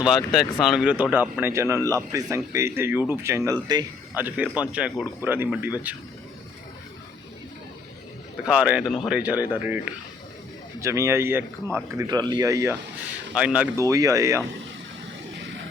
ਸਵਾਗਤ ਹੈ ਕਿਸਾਨ ਵੀਰੋ, ਤੁਹਾਡਾ ਆਪਣੇ ਚੈਨਲ ਲਾਪਰੀ ਸਿੰਘ ਪੇਜ ਤੇ YouTube ਚੈਨਲ ਤੇ। ਅੱਜ ਫਿਰ ਪਹੁੰਚਿਆ ਕੋਟਕਪੂਰਾ ਦੀ ਮੰਡੀ ਵਿੱਚ। ਦਿਖਾ ਰਹੇ ਹਾਂ ਤੈਨੂੰ ਹਰੇ ਚਾਰੇ ਦਾ ਰੇਟ। ਜਮੀ ਆਈ ਹੈ, ਇੱਕ ਮੱਕ ਦੀ ਟਰਾਲੀ ਆਈ ਆ। ਅੱਜ ਨਗ ਦੋ ਹੀ ਆਏ ਆ।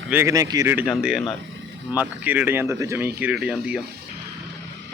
ਵੇਖਦੇ ਹਾਂ ਕੀ ਰੇਟ ਜਾਂਦੇ ਆ ਨਗ ਮੱਕ ਕੀ ਰੇਟ ਜਾਂਦਾ ਤੇ ਜਮੀ ਕੀ ਰੇਟ ਜਾਂਦੀ ਆ।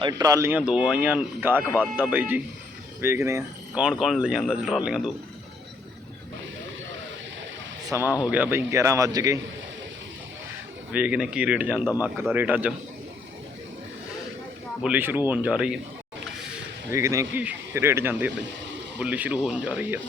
ਅੱਜ ਟਰਾਲੀਆਂ ਦੋ ਆਈਆਂ, ਗਾਹਕ ਵੱਧਦਾ ਬਾਈ ਜੀ। ਵੇਖਦੇ ਹਾਂ ਕੌਣ ਕੌਣ ਲੈ ਜਾਂਦਾ ਅੱਜ ਟਰਾਲੀਆਂ ਦੋ। ਸਮਾਂ ਹੋ ਗਿਆ ਬਈ 11 ਵੱਜ ਗਏ। ਵੇਖਦੇ ਕੀ ਰੇਟ ਜਾਂਦਾ ਮੱਕ ਦਾ ਰੇਟ ਅੱਜ। ਬੁੱਲੀ ਸ਼ੁਰੂ ਹੋਣ ਜਾ ਰਹੀ ਹੈ। ਵੇਖਦੇ ਹਾਂ ਕੀ ਰੇਟ ਜਾਂਦੇ ਬਈ। ਬੁੱਲੀ ਸ਼ੁਰੂ ਹੋਣ ਜਾ ਰਹੀ ਹੈ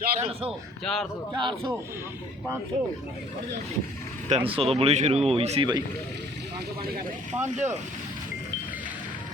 400 400 400 500 300 ਤੋਂ ਬੁੱਲੀ ਸ਼ੁਰੂ ਹੋਈ ਸੀ ਬਈ। 5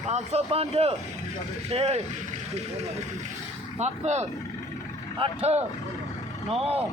505 6 7 ਅੱਠ, ਨੌ,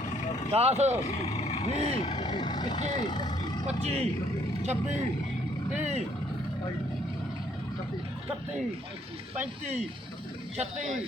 ਦਸ, ਵੀਹ, ਇੱਕੀ, ਪੱਚੀ, ਛੱਬੀ, ਤੀਹ, ਇਕੱਤੀ, ਪੈਂਤੀ, ਛੱਤੀ,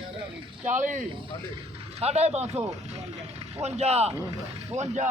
ਚਾਲੀ, ਸਾਢੇ ਪੰਜ ਸੌ 52 52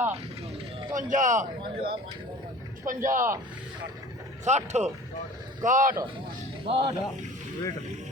55 ਪੰਜਾ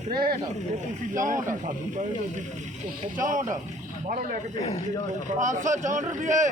60 61 62 63 64 64 ਬਾਹਰੋਂ ਲੈ ਕੇ ਭੇਜ 564 ਰੁਪਏ।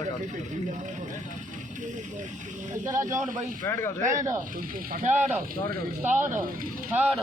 ਇਧਰ ਆ ਜਾਉਣ ਬਾਈ। ਬੈਠ ਗਾ ਬੈਠ। 66 67 68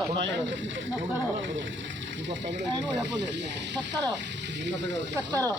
ਐਨੂੰ ਹੋਇਆ ਕੋਲੇ 70 70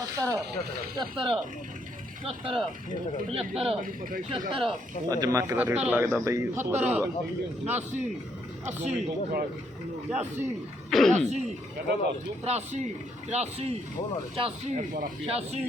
70 70 70 75 76 ਅੱਜ ਮੱਕ ਦਾ ਰੇਟ ਲੱਗਦਾ ਬਈ ਵਧੂਗਾ 79 80 82 83 83 84 85 86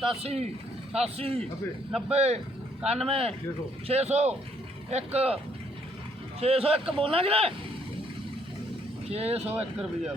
87 88 90 91 600 1 601 ਬੋਲਾਂਗੇ ਨਾ 601 ਰੁਪਿਆ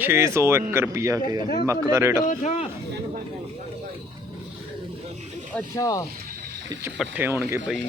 601 ਰੁਪਿਆ ਕੇ ਆ ਮੱਕ ਦਾ ਰੇਟ। ਅੱਛਾ। ਵਿੱਚ ਪੱਠੇ ਹੋਣਗੇ ਬਈ।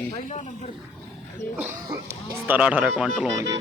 17 18 ਕੁਇੰਟਲ ਹੋਣਗੇ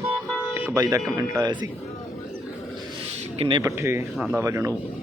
ਇੱਕ ਬਾਈ ਦਾ ਕਮੈਂਟ ਆਇਆ ਸੀ। ਕਿੰਨੇ ਪੱਠੇ ਆਂਦਾ ਵਜਣ ਹੋਊਗਾ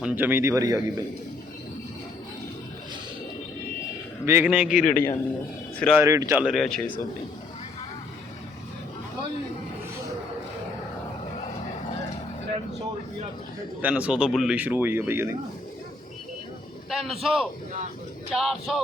ਹੁਣ ਜਮੀ ਦੀ ਵਾਰੀ ਆ ਗਈ ਬਈ। ਵੇਖਨੇ ਕੀ ਰੇਟ ਜਾਂਦੀ ਹੈ ਸਿਰਾ ਰੇਟ ਚੱਲ ਰਿਹਾ 600 ਰੁਪਏ। ਲਓ ਜੀ 300 ਤੋਂ ਬੁੱਲੀ ਸ਼ੁਰੂ ਹੋਈ ਹੈ ਬਈ ਇਹਦੀ 300 400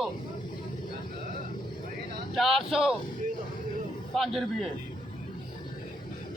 400 5 ਰੁਪਏ।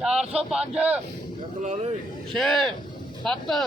405 6 7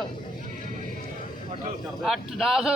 8 10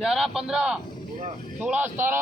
11 15 16 17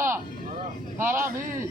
18 20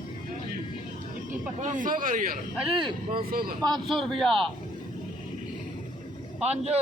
500 ਕਰ ਯਾਰ। ਹਾਂਜੀ 500 500 ਰੁਪਿਆ 5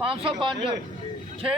505 6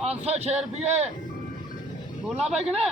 506 ਰੁਪਏ। ਬੋਲਾ ਬਾਈ ਕਿਨੇ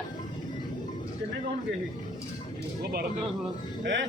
ਕਿੰਨੇ ਕੌਣ ਗਏ ਉਹ 12 ਹੈ?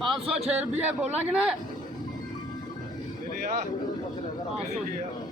506 ਰੁਪਏ ਬੋਲਾ ਕਿਨੇ ਮੇਰੇ ਆ।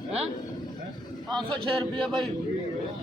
ਹੈ? 506 ਰੁਪਏ ਬਾਈ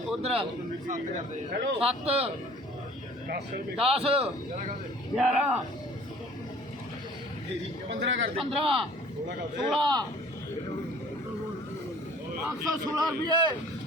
ਉਧਰ 7 10 11 15 ਕਰ ਦੇ। 15 16 516 ਰੁਪਏ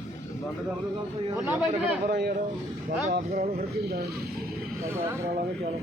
ਉਹਨਾਂ ਬਾਈ ਕਿਨੇ ਕਰਾਂ ਯਾਰ ਹੈਂ? ਆਪ ਕਰਾ ਲਓ ਫਿਰ ਕੀ ਹੁੰਦਾ? ਆਪ ਕਰਾ ਲਾਂਗੇ ਚੱਲ।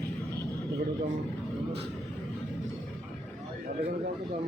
ਬੜਾ ਕੰਮ। ਸਾਡੇ ਕੋਲ ਕੰਮ ਤਾਂ ਕੰਮ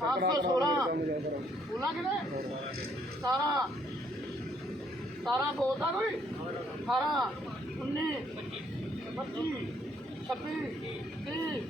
516 ਕੰਮ ਜਾਇਆ ਕਰਾਂ। ਬੋਲਾ ਕਿਨੇ 17 17 ਬੋਲਦਾ ਕੋਈ? 18 19 25 26 30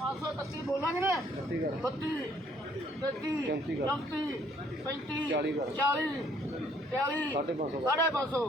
531 ਬੋਲਾ ਕਿਨੇ ਠੀਕ ਹੈ 32 33 ਚੌਂਤੀ ਕਰ। 34 35 ਚਾਲੀ ਕਰ। 40 43 ਸਾਢੇ ਪੰਜ ਸੌ ਕਰ। ਸਾਢੇ ਪੰਜ ਸੌ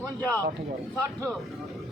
52 ਸੱਠ ਕਰ। 60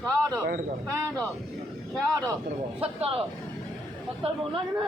60 ਪੈਂਹਠ ਕਰ। 65 66 ਸੱਤਰ ਕਰ। 70 70 ਬੋਲਾਂ ਕਿਨੇ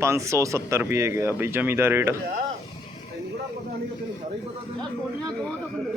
570 ਰੁਪਏ ਗਿਆ ਬਈ ਜਮੀ ਦਾ ਰੇਟ ਤੈਨੂੰ ਕਿਹੜਾ ਪਤਾ ਨਹੀਂ ਤੈਨੂੰ ਸਾਰਾ ਹੀ ਪਤਾ ਯਾਰ ਗੋਲੀਆਂ ਦੋ ਤਾਂ ਬੰਦੇ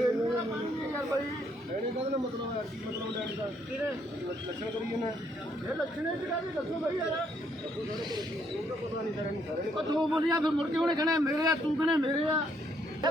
ਬਾਈ ਲੈਣੇ ਦਾ ਨਾ ਮਤਲਬ ਹੈ ਕੀ ਮਤਲਬ ਲੈਣ ਦਾ? ਕਿਹਨੇ ਲੱਛਣ ਕਰੀ ਜਨਾ ਇਹ ਲੱਛਣੇ ਚ ਕਾਹਦੇ ਦੱਸੋ ਬਾਈ ਯਾਰ। ਉਹ ਤਾਂ ਪਤਾ ਨਹੀਂ ਸਾਰੇ ਨੂੰ ਸਾਰੇ ਉਹ ਤੂੰ ਬੋਲੀਆਂ ਫਿਰ ਮੁੜ ਕੇ ਉਹਨੇ ਕਹਣਾ ਮੇਰੇ ਆ ਤੂੰ ਕਹਣਾ ਮੇਰੇ ਆ।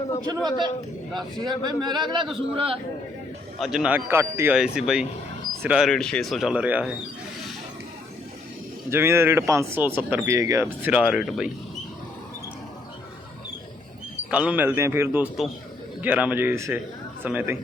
ਪੁੱਛ ਨੂੰ ਅੱਗੇ। ਦੱਸ ਯਾਰ ਬਈ ਮੇਰਾ ਕਿਹੜਾ ਕਸੂਰ ਆ? ਅੱਜ ਨਾ ਘੱਟ ਹੀ ਆਏ ਸੀ ਬਾਈ। ਸਿਰਾ ਰੇਟ 600 ਚੱਲ ਰਿਹਾ ਹੈ। ਜ਼ਮੀਨ ਦਾ ਰੇਟ 570 ਰੁਪਏ ਗਿਆ ਸਿਰਾ ਰੇਟ ਬਾਈ। ਕੱਲ ਨੂੰ ਮਿਲਦੇ ਹਾਂ ਫਿਰ ਦੋਸਤੋ 11 ਵਜੇ ਇਸੇ ਸਮੇਂ ਤੇ।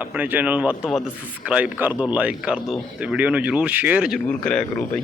ਆਪਣੇ ਚੈਨਲ ਨੂੰ ਵੱਧ ਤੋਂ ਵੱਧ ਸਬਸਕ੍ਰਾਈਬ ਕਰ ਦਿਓ ਲਾਈਕ ਕਰ ਦਿਓ ਤੇ ਵੀਡੀਓ ਨੂੰ ਜਰੂਰ ਸ਼ੇਅਰ ਜਰੂਰ ਕਰਿਆ ਕਰੋ ਬਾਈ।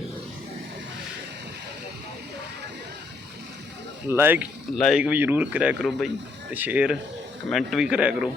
ਲਾਈਕ ਲਾਈਕ ਵੀ ਜਰੂਰ ਕਰਿਆ ਕਰੋ ਬਾਈ ਤੇ ਸ਼ੇਅਰ ਕਮੈਂਟ ਵੀ ਕਰਿਆ ਕਰੋ।